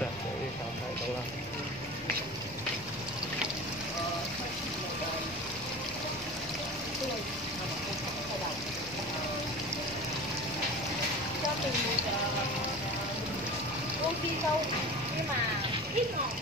để đi cảm thấy đâu là cho mình một oxy sâu nhưng mà ít ngọt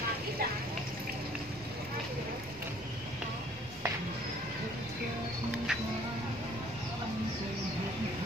và ít đá không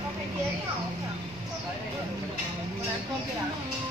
bỏ lỡ những Không!